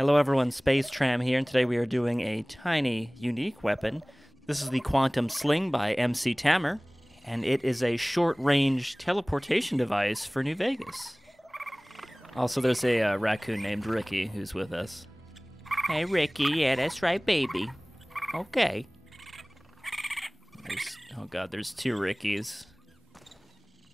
Hello everyone, Space Tram here, and today we are doing a tiny, unique weapon. This is the Quantum Sling by MC Tammer, and it is a short-range teleportation device for New Vegas. Also, there's a uh, raccoon named Ricky who's with us. Hey Ricky, yeah, that's right, baby. Okay. There's, oh god, there's two Rickies.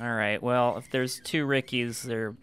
Alright, well, if there's two Rickies, there'll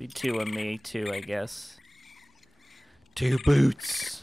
be two of me, too, I guess. Two boots.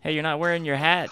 Hey, you're not wearing your hat.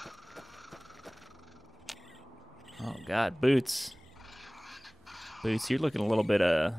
Oh god, boots. Boots, you're looking a little bit, uh,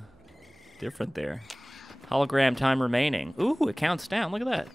different there. Hologram time remaining. Ooh, it counts down. Look at that.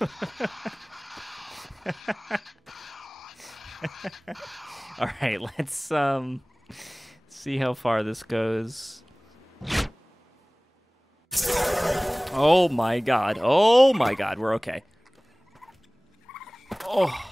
All right, let's um see how far this goes. Oh my god. Oh my god, we're okay. Oh.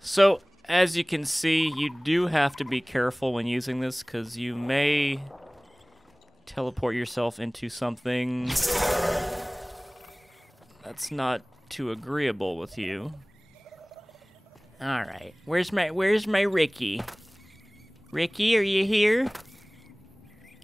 So, as you can see, you do have to be careful when using this because you may teleport yourself into something that's not too agreeable with you. All right. Where's my Where's my Ricky? Ricky, are you here?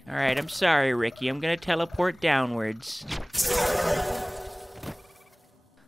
All right. I'm sorry, Ricky. I'm gonna teleport downwards.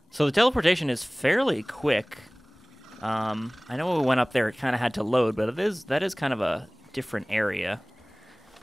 So the teleportation is fairly quick. Um, I know when we went up there, it kind of had to load, but it is that is kind of a different area.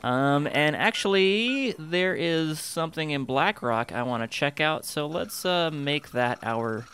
Um, and actually, there is something in Blackrock I want to check out, so let's uh, make that our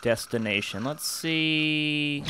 destination. Let's see...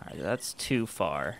Alright, that's too far.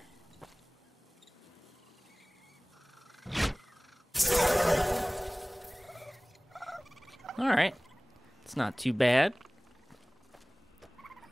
Alright. It's not too bad.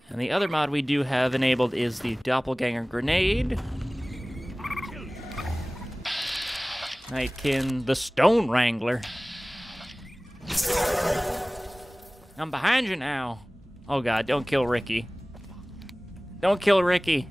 And the other mod we do have enabled is the Doppelganger Grenade. Nightkin, the Stone Wrangler. I'm behind you now. Oh god, don't kill Ricky. Don't kill Ricky.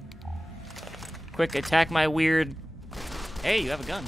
Quick, attack my weird... Hey, you have a gun.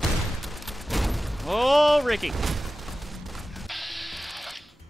Oh, Ricky.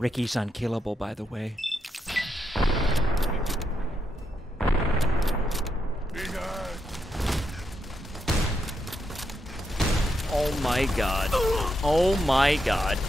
Ricky's unkillable, by the way. Oh my god. Oh my god.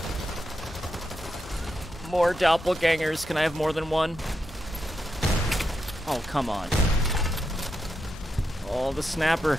More doppelgangers. Can I have more than one? Oh, come on. Oh, the snapper.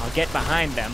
I'll get behind them.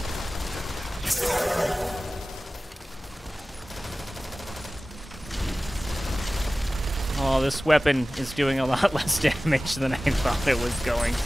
Oh, this weapon is doing a lot less damage than I thought it was going to.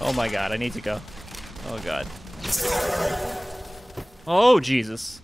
Oh my god, I need to go. Oh god. Oh, Jesus.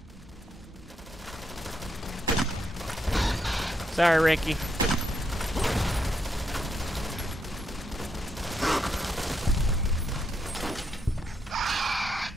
Sorry, Ricky.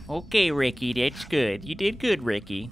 Okay, Ricky, that's good. You did good, Ricky.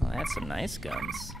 Well, that's some nice guns.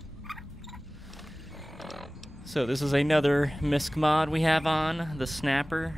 So this is another MISC mod we have on, the Snapper.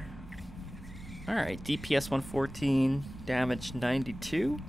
Alright, DPS 114, damage 92.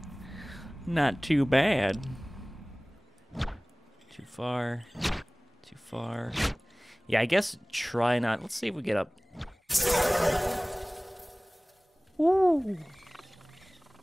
Not too bad. Too far. Too far. Yeah, I guess try not. Let's see if we get up. Ooh.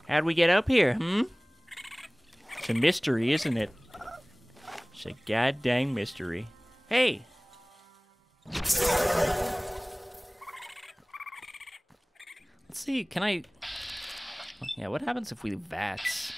How'd we get up here, hmm? It's a mystery, isn't it? It's a goddamn mystery. Hey! Let's see, can I... Yeah, what happens if we VATS?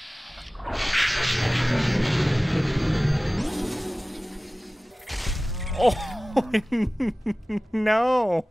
Oh, no!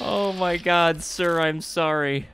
oh my god, sir, I'm sorry.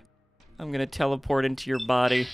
I'm gonna teleport into your body.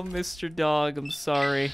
Oh, Mr. Dog, I'm sorry.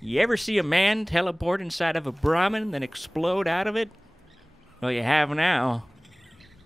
You ever see a man teleport inside of a Brahmin and then explode out of it? Well, you have now.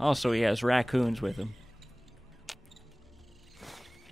Also, he has raccoons with him.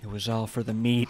It was all for the meat.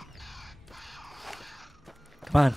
Come on.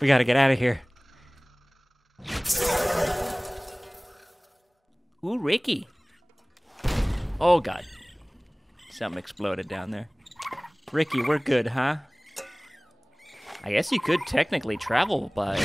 We gotta get out of here. Ooh, Ricky. Oh, God. Something exploded down there. Ricky, we're good, huh? I guess you could technically travel by...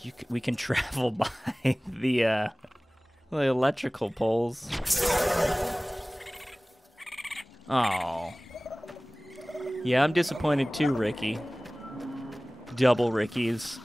You c we can travel by the, uh, the electrical poles. Oh. Yeah, I'm disappointed too, Ricky. Double Rickies.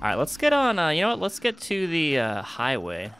Alright, let's get on, uh, you know what, let's get to the, uh, highway.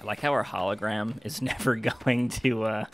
I like how our hologram is never going to, uh...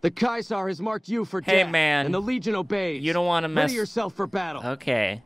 The Caesar has marked you for Hey, death, man. and the Legion obeys. You don't want to mess... Ready yourself for battle. Okay.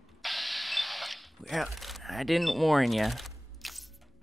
Well, I didn't warn you.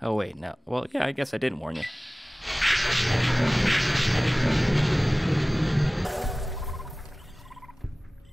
Oh, wait, no. Well, yeah, I guess I didn't warn you.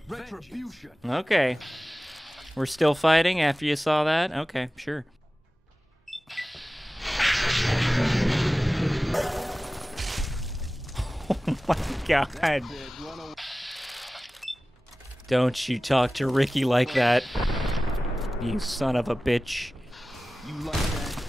Retribution. Okay. We're still fighting after you saw that? Okay, sure. Oh my god. Don't you talk to Ricky like that. You son of a bitch. You like that?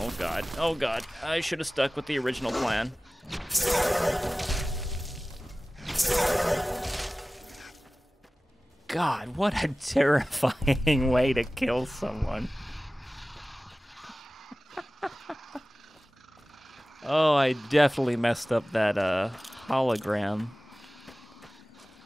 Oh god. Oh god. I should have stuck with the original plan. God, what a terrifying way to kill someone. Oh, I definitely messed up that uh hologram.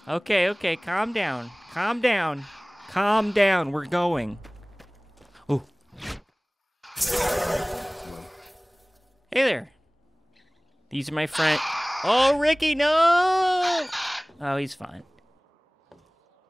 Okay, okay, calm down. Calm down. Calm down. We're going. Ooh. Hey there. These are my friend. Oh, Ricky, no! Oh, he's fine.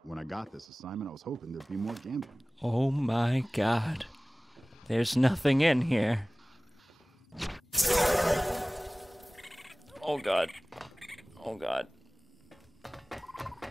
When I got this assignment, I was hoping there'd be more gambling. Oh my god. There's nothing in here. Oh god. Oh god.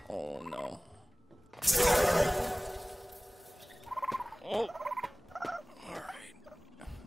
Oh no. Oh. Alright.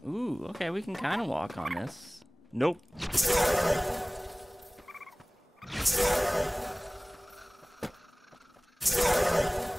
Ooh, okay, we can kind of walk on this. Nope.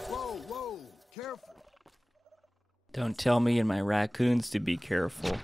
Whoa, whoa, careful. Don't tell me and my raccoons to be careful.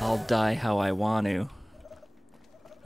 I'll die how I want to.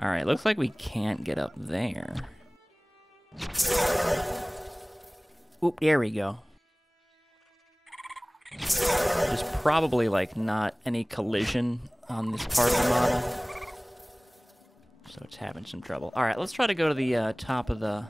Alright, looks like we can't get up there. Oop, there we go. There's probably, like, not any collision on this part of the model. So it's having some trouble. Alright, let's try to go to the uh, top of the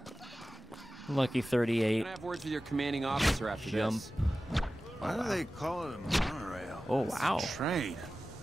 Lucky 38. Can I have words with your commanding officer after Jump. this? Why do they call it a monorail? Oh, It's a wow. train.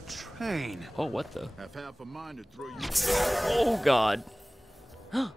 Train. Oh, what the? Have half a mind to throw you. Oh, God.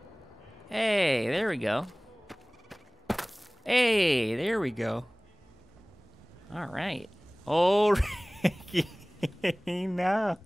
hey, there we go. Hey, there we go. All right. Oh, Ricky, no.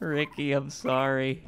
Ricky, I'm sorry.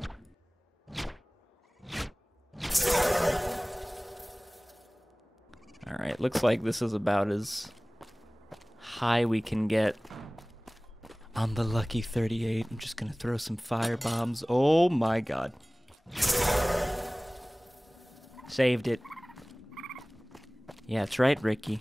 All right, looks like this is about as high we can get on the lucky 38. I'm just gonna throw some fire bombs. Oh my god. Saved it. Yeah, that's right, Ricky.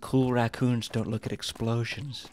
Cool raccoons don't look at explosions.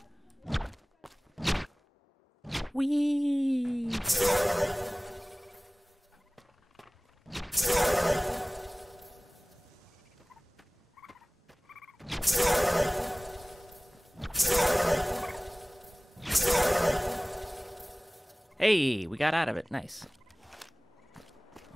Whee! We got out of it. Nice.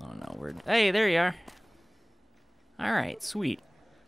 Oh no, we're hey, there you are. All right, sweet.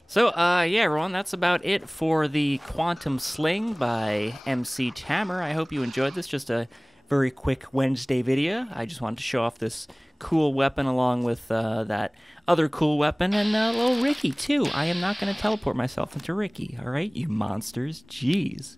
So, uh, yeah, everyone, that's about it for the Quantum Sling by MC Tammer. I hope you enjoyed this. Just a very quick Wednesday video. I just wanted to show off this cool weapon along with uh, that other cool weapon and uh, little Ricky, too. I am not going to teleport myself into Ricky, all right, you monsters? Jeez.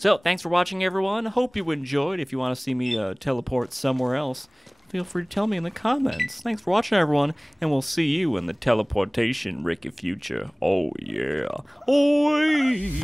So, thanks for watching, everyone. Hope you enjoyed. If you want to see me uh, teleport somewhere else, feel free to tell me in the comments. Thanks for watching, everyone, and we'll see you in the teleportation Ricky future. Oh, yeah. Oi!